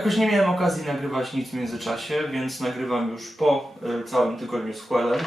Jakoś nie miałem okazji nagrywać nic w międzyczasie, więc nagrywam już po y, całym tygodniu z Huelem.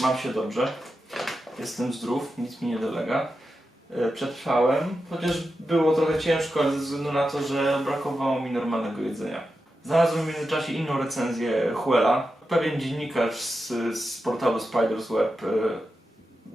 Mam się dobrze. Jestem zdrów, nic mi nie dolega. Y, Przetrwałem, chociaż było trochę ciężko ze względu na to, że brakowało mi normalnego jedzenia. Znalazłem w międzyczasie inną recenzję Huela. Pewien dziennikarz z, z portalu Spiders Web y,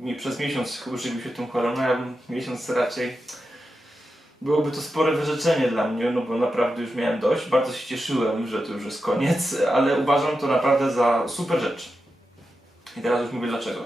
mi przez miesiąc używił się tym Huelem, no ja bym miesiąc raczej Byłoby to spore wyrzeczenie dla mnie, no bo naprawdę już miałem dość. Bardzo się cieszyłem, że to już jest koniec, ale uważam to naprawdę za super rzecz. I teraz już mówię dlaczego.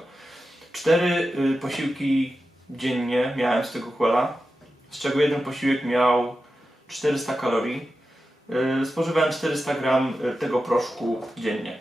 Cztery y, posiłki dziennie miałem z tego chłela, z czego jeden posiłek miał 400 kalorii. Y, spożywałem 400 gram y, tego proszku dziennie.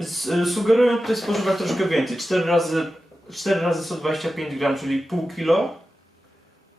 Sugeruję tutaj spożywać troszkę więcej. 4 razy, 4 razy 125 gram, czyli pół kilo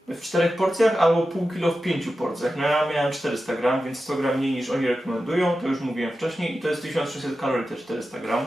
w czterech porcjach albo pół kilo w pięciu porcjach. No ja miałem 400 gram, więc 100 gram mniej niż oni rekomendują, to już mówiłem wcześniej i to jest 1600 kalorii te 400 gram,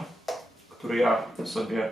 które ja sobie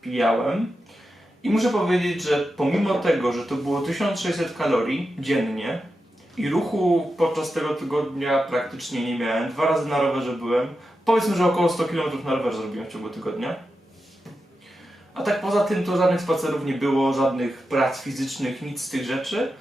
pijałem. I muszę powiedzieć, że pomimo tego, że to było 1600 kalorii dziennie i ruchu podczas tego tygodnia praktycznie nie miałem, dwa razy na rowerze byłem, powiedzmy, że około 100 km na rowerze zrobiłem w ciągu tygodnia. A tak poza tym to żadnych spacerów nie było, żadnych prac fizycznych, nic z tych rzeczy.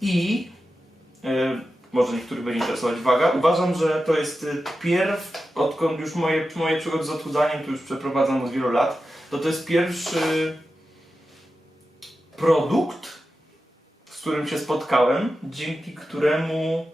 I e, może niektórych będzie interesować waga. Uważam, że to jest e, pierw, odkąd już moje, moje przygody z odchudzaniem, to już przeprowadzam od wielu lat, to to jest pierwszy produkt, z którym się spotkałem, dzięki któremu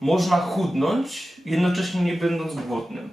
można chudnąć, jednocześnie nie będąc głodnym.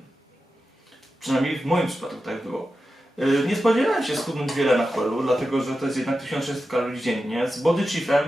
Przynajmniej w moim przypadku tak było. Yy, Nie spodziewałem się schudnąć wiele na chłelu, dlatego że to jest jednak 1600 kalorii dziennie. Z body chiefem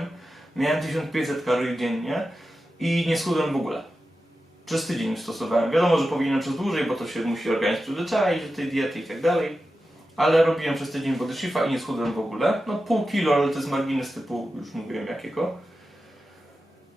miałem 1500 kalorii dziennie i nie schudłem w ogóle. Przez tydzień stosowałem. Wiadomo, że powinienem przez dłużej, bo to się musi organizm przyzwyczaić do tej diety i tak dalej. Ale robiłem przez tydzień body chiefa i nie schudłem w ogóle. No pół kilo, ale to jest margines typu, już mówiłem jakiego.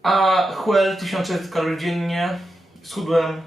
A chłel 1600 kalorii dziennie schudłem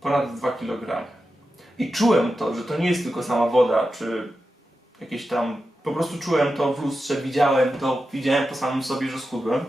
ponad 2 kg. I czułem to, że to nie jest tylko sama woda, czy jakieś tam. Po prostu czułem to w lustrze, widziałem to, widziałem po samym sobie, że schudłem.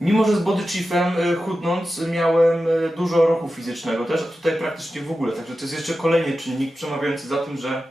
Mimo, że z body chiefem y, chudnąc miałem y, dużo ruchu fizycznego też, a tutaj praktycznie w ogóle. Także to jest jeszcze kolejny czynnik przemawiający za tym, że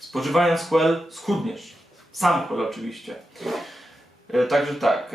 spożywając chłel schudniesz. Sam chłel oczywiście. Y, Także tak.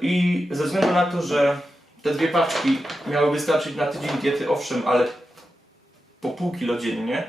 I ze względu na to, że te dwie paczki miały wystarczyć na tydzień diety, owszem, ale po pół kilo dziennie,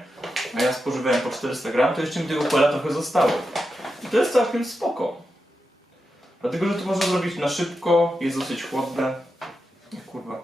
a ja spożywałem po 400 gram, to jeszcze mi tego chłela trochę zostało. I to jest całkiem spoko. Dlatego, że to można zrobić na szybko, jest dosyć chłodne. Nie kurwa.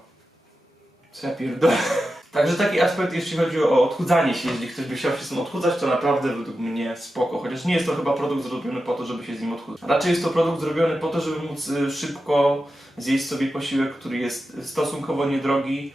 Co ja pierdolę. Także taki aspekt, jeśli chodzi o odchudzanie się, jeśli ktoś by chciał się z tym odchudzać, to naprawdę według mnie spoko. Chociaż nie jest to chyba produkt zrobiony po to, żeby się z nim odchudzać. Raczej jest to produkt zrobiony po to, żeby móc y, szybko zjeść sobie posiłek, który jest stosunkowo niedrogi.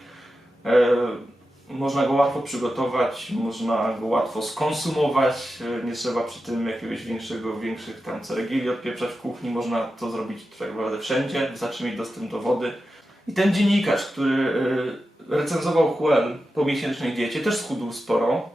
E, można go łatwo przygotować, można go łatwo skonsumować, nie trzeba przy tym jakiegoś większego, większych tam ceregieli odpieprzać w kuchni, można to zrobić tak naprawdę wszędzie, wystarczy mieć dostęp do wody. I ten dziennikarz, który e, recenzował Huel po miesięcznej diecie, też schudł sporo,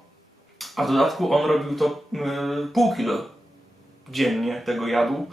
a w dodatku on robił to e, pół kilo dziennie tego jadł,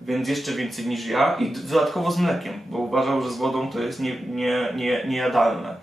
więc jeszcze więcej niż ja i dodatkowo z mlekiem, bo uważał, że z wodą to jest nie, nie, nie, niejadalne.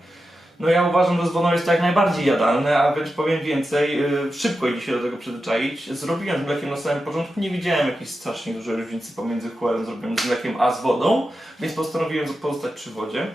No ja uważam, że z wodą jest jak najbardziej jadalne, a wręcz powiem więcej, yy, szybko idzie się do tego przyzwyczaić. Zrobiłem z mlekiem na samym początku, nie widziałem jakiejś strasznie dużej różnicy pomiędzy chłodem zrobionym z mlekiem a z wodą, więc postanowiłem pozostać przy wodzie.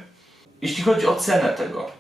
Jeśli chodzi o cenę tego,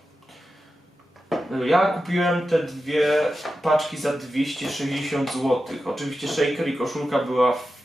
yy, ja kupiłem te dwie paczki za 260 zł. Oczywiście shaker i koszulka była w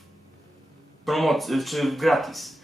promocji, czy gratis.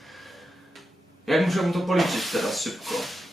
Jak musiałbym to policzyć teraz szybko?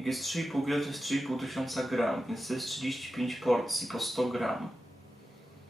Jak jest 3,5 kg, to jest 3,5 tysiąca gram, więc to jest 35 porcji po 100 gram.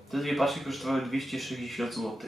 Te dwie paczki kosztowały 260 zł.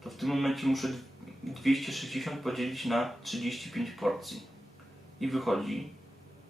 To w tym momencie muszę 260 podzielić na 35 porcji. I wychodzi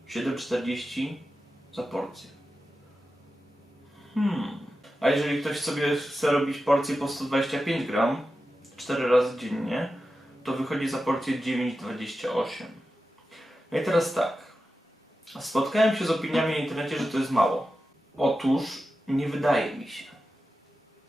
7,40 za porcję. Hmm. A jeżeli ktoś sobie chce robić porcję po 125 gram, 4 razy dziennie, to wychodzi za porcję 9,28. No i teraz tak. Spotkałem się z opiniami na internecie, że to jest mało. Otóż nie wydaje mi się.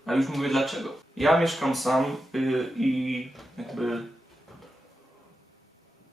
A już mówię dlaczego. Ja mieszkam sam y, i jakby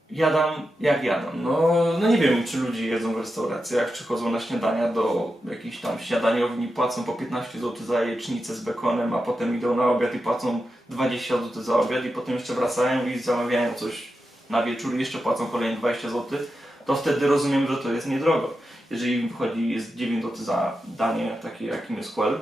jadam jak jadam. No, no nie wiem, czy ludzie jedzą w restauracjach, czy chodzą na śniadania do jakichś tam śniadaniowni, płacą po 15 zł za jajecznicę z bekonem, a potem idą na obiad i płacą 20 zł za obiad i potem jeszcze wracają i zamawiają coś na wieczór jeszcze płacą kolejne 20 zł, to wtedy rozumiem, że to jest niedrogo. Jeżeli mi wychodzi jest 9 zł za danie takie jakim jest Quell,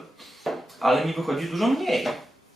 ale mi wychodzi dużo mniej.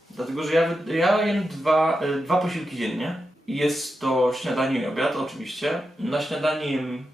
Dlatego, że ja, ja jem dwa, y, dwa posiłki dziennie. Jest to śniadanie i obiad oczywiście. Na śniadanie jem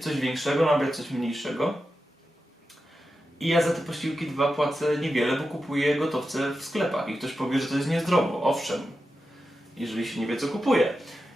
coś większego, na obiad coś mniejszego. I ja za te posiłki dwa płacę niewiele, bo kupuję gotowce w sklepach. I ktoś powie, że to jest niezdrowo. Owszem, jeżeli się nie wie, co kupuje.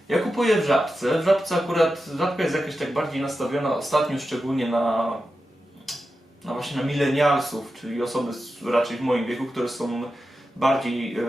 Ja kupuję w Żabce. W Żabce akurat, Żabka jest jakaś tak bardziej nastawiona ostatnio szczególnie na, na właśnie na milenialsów, czyli osoby raczej w moim wieku, które są bardziej e,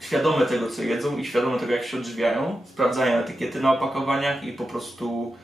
świadome tego, co jedzą i świadome tego, jak się odżywiają. Sprawdzają etykiety na opakowaniach i po prostu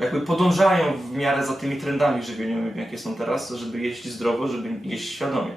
jakby podążają w miarę za tymi trendami żywieniowymi, jakie są teraz, żeby jeść zdrowo, żeby jeść świadomie.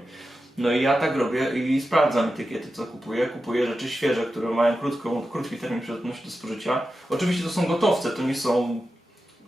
No i ja tak robię i sprawdzam etykiety, co kupuję. Kupuję rzeczy świeże, które mają krótką, krótki termin przydatności do spożycia. Oczywiście to są gotowce, to nie są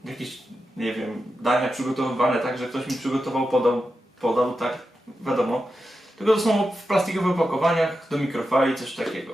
jakieś, nie wiem, dania przygotowywane tak, że ktoś mi przygotował, podał, podał tak, wiadomo. Tylko to są w plastikowych opakowaniach, do mikrofali, coś takiego.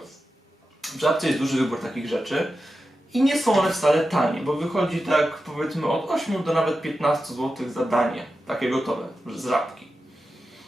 W Żabce jest duży wybór takich rzeczy i nie są one wcale tanie, bo wychodzi tak powiedzmy od 8 do nawet 15 zł za danie, takie gotowe, z Żabki.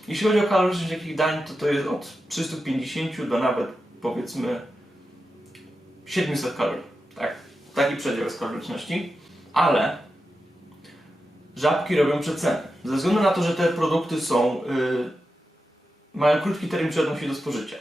Jeśli chodzi o kaloryczność takich dań, to to jest od 350 do nawet powiedzmy 700 kalorii. Tak, taki przedział jest kaloryczności, ale żabki robią przeceny. Ze względu na to, że te produkty są, yy, mają krótki termin przydatności do spożycia.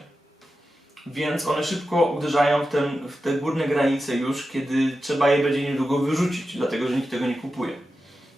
Więc one szybko uderzają w, ten, w te górne granice już, kiedy trzeba je będzie niedługo wyrzucić, dlatego że nikt tego nie kupuje.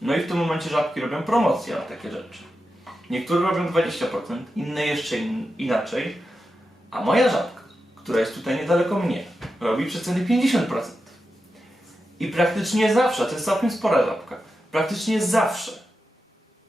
No i w tym momencie żabki robią promocje na takie rzeczy. Niektóre robią 20%, inne jeszcze in, inaczej. A moja żabka, która jest tutaj niedaleko mnie, robi przeceny 50%. I praktycznie zawsze, to jest całkiem spora żabka, praktycznie zawsze,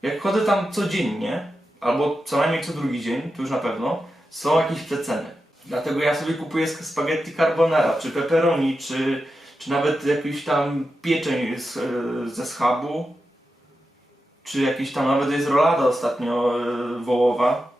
jak chodzę tam codziennie, albo co najmniej co drugi dzień, to już na pewno, są jakieś przeceny. Dlatego ja sobie kupuję spaghetti carbonara, czy pepperoni, czy, czy nawet jakiś tam pieczeń z, e, ze schabu, czy jakieś tam nawet jest rolada ostatnio e, wołowa.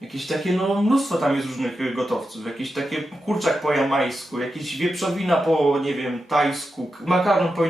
Jakieś takie, no mnóstwo tam jest różnych e, gotowców. Jakieś takie kurczak po jamańsku, jakieś wieprzowina po, nie wiem, tajsku, makaron po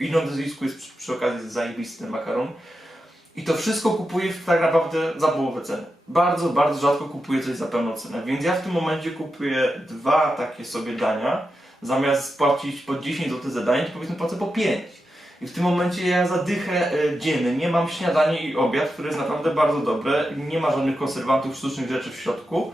indonezyjsku jest przy, przy okazji zajebisty makaron. I to wszystko kupuję tak naprawdę za połowę ceny. Bardzo, bardzo rzadko kupuję coś za pełną cenę. Więc ja w tym momencie kupuję dwa takie sobie dania. Zamiast płacić po 10 zł za danie, to powiedzmy płacę po 5. I w tym momencie ja zadychę e, dziennie, mam śniadanie i obiad, które jest naprawdę bardzo dobre, nie ma żadnych konserwantów, sztucznych rzeczy w środku.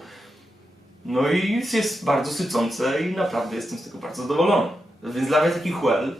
No i jest, bardzo sycące i naprawdę jestem z tego bardzo zadowolony. Więc dla mnie taki Huel,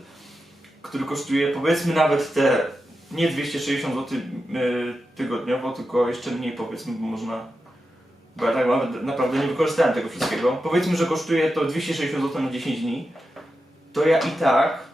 który kosztuje powiedzmy nawet te nie 260 zł yy, tygodniowo, tylko jeszcze mniej powiedzmy, bo można bo ja tak naprawdę nie wykorzystałem tego wszystkiego. Powiedzmy, że kosztuje to 260 zł na 10 dni, to ja i tak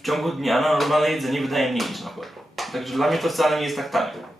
w ciągu dnia na normalne jedzenie wydaje mniej niż na chleb. Także dla mnie to wcale nie jest tak tanio.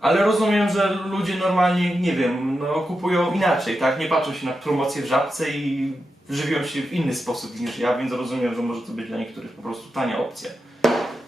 Ale rozumiem, że ludzie normalnie, nie wiem, no, kupują inaczej, tak? Nie patrzą się na promocję w żabce i żywią się w inny sposób niż ja, więc rozumiem, że może to być dla niektórych po prostu tania opcja.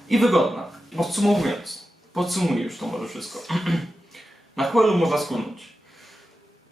I wygodna. Podsumowując, podsumuję już to może wszystko. na chłelu można schudnąć.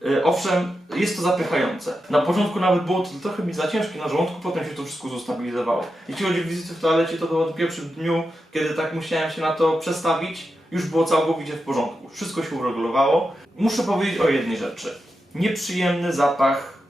Yy, Owszem, jest to zapychające. Na początku nawet było to trochę mi za ciężkie na żołądku, potem się to wszystko zostabilizowało. Jeśli chodzi o wizyty w toalecie, to po pierwszym dniu, kiedy tak musiałem się na to przestawić, już było całkowicie w porządku. Wszystko się uregulowało. Muszę powiedzieć o jednej rzeczy. Nieprzyjemny zapach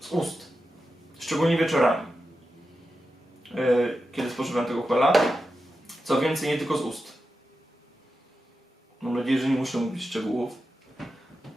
z ust. Szczególnie wieczorami. Yy, kiedy spożywam tego chwala. Co więcej, nie tylko z ust. Mam nadzieję, że nie muszę mówić szczegółów.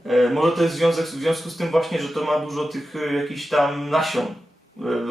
E, Może to jest związek, w związku z tym właśnie, że to ma dużo tych e, jakichś tam nasion e,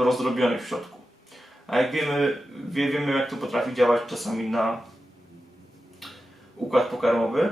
rozdrobionych w środku. A jak wiemy, wie, wiemy jak to potrafi działać czasami na układ pokarmowy,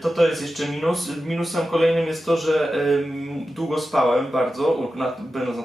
to to jest jeszcze minus. Minusem kolejnym jest to, że długo spałem bardzo, będąc na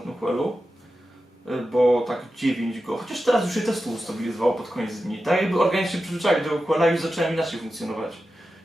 e, bo tak 9 go, chociaż teraz już się też to ustabilizowało pod koniec dni. Tak jakby organizm się przyzwyczaił do chłela i zacząłem inaczej funkcjonować.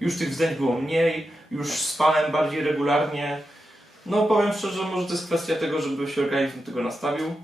Już tych wzdęć było mniej, już spałem bardziej regularnie. No powiem szczerze, może to jest kwestia tego, żeby się organizm tego nastawił.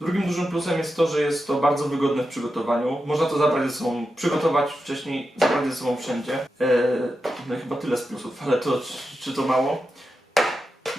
Drugim dużym plusem jest to, że jest to bardzo wygodne w przygotowaniu. Można to zabrać ze sobą, przygotować wcześniej, zabrać ze sobą wszędzie. Eee, no i chyba tyle z plusów, ale to czy, czy to mało?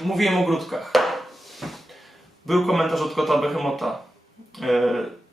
Mówiłem o grudkach. Był komentarz od kota Behemota eee,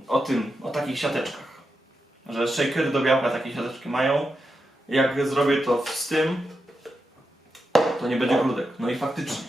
o tym, o takich siateczkach. Że shakery do białka takie siateczki mają. Jak zrobię to z tym, to nie będzie grudek. No i faktycznie.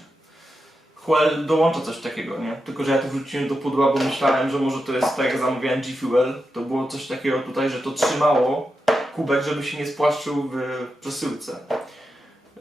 Huel dołącza coś takiego, nie? Tylko, że ja to wrzuciłem do pudła, bo myślałem, że może to jest tak jak zamawiałem G-Fuel. To było coś takiego tutaj, że to trzymało kubek, żeby się nie spłaszczył w przesyłce.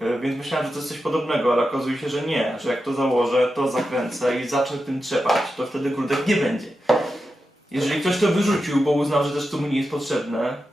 Yy, Więc myślałem, że to jest coś podobnego, ale okazuje się, że nie. Że jak to założę, to zakręcę i zacznę tym trzepać, to wtedy grudek nie będzie. Jeżeli ktoś to wyrzucił, bo uznał, że też to mu nie jest potrzebne,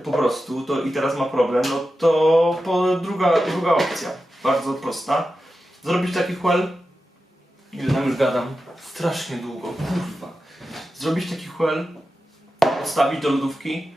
po prostu, to i teraz ma problem, no to po druga, druga opcja, bardzo prosta. Zrobić taki huel, ile tam już gadam, strasznie długo, kurwa. Zrobić taki huel, odstawić do lodówki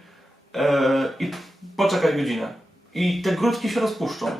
yy, i poczekać godzinę. I te grudki się rozpuszczą.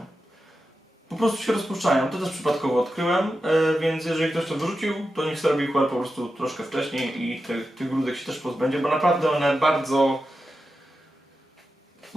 Po prostu się rozpuszczają. To też przypadkowo odkryłem, yy, więc jeżeli ktoś to wyrzucił, to niech sobie robi po prostu troszkę wcześniej i te- tych grudek się też pozbędzie, bo naprawdę one bardzo...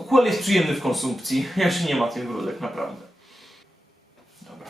Huel jest przyjemny w konsumpcji, jak się nie ma tych grudek, naprawdę. Dobra.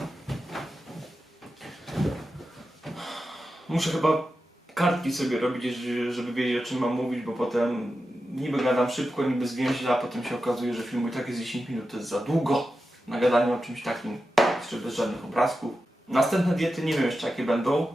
Muszę chyba kartki sobie robić, żeby- wiedzieć o czym mam mówić, bo potem niby gadam szybko, niby zwięźle, a potem się okazuje, że film i tak jest 10 minut, to jest za długo na gadanie o czymś takim, jeszcze bez żadnych obrazków. Następne diety nie wiem jeszcze jakie będą,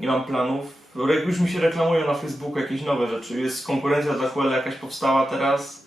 nie mam planów. Już mi się reklamują na Facebooku jakieś nowe rzeczy, jest konkurencja dla Huela jakaś powstała teraz.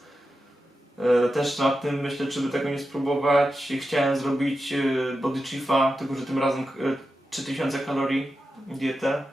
E, Też nad tym myślę, czy by tego nie spróbować. Chciałem zrobić e, body chiefa, tylko że tym razem e, 3000 kalorii dietę,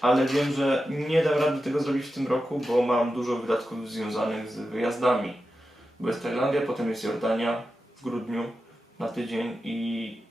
ale wiem, że nie dam rady tego zrobić w tym roku, bo mam dużo wydatków związanych z wyjazdami. Bo jest Tajlandia, potem jest Jordania w grudniu na tydzień i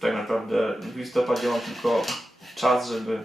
tak naprawdę w listopadzie mam tylko czas, żeby...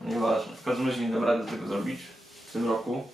Nieważne, w każdym razie nie dam rady tego zrobić w tym roku,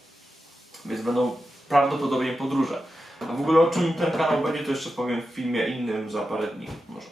więc będą prawdopodobnie podróże. A w ogóle o czym ten kanał będzie, to jeszcze powiem w filmie innym za parę dni może.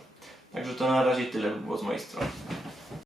Także to na razie tyle by było z mojej strony.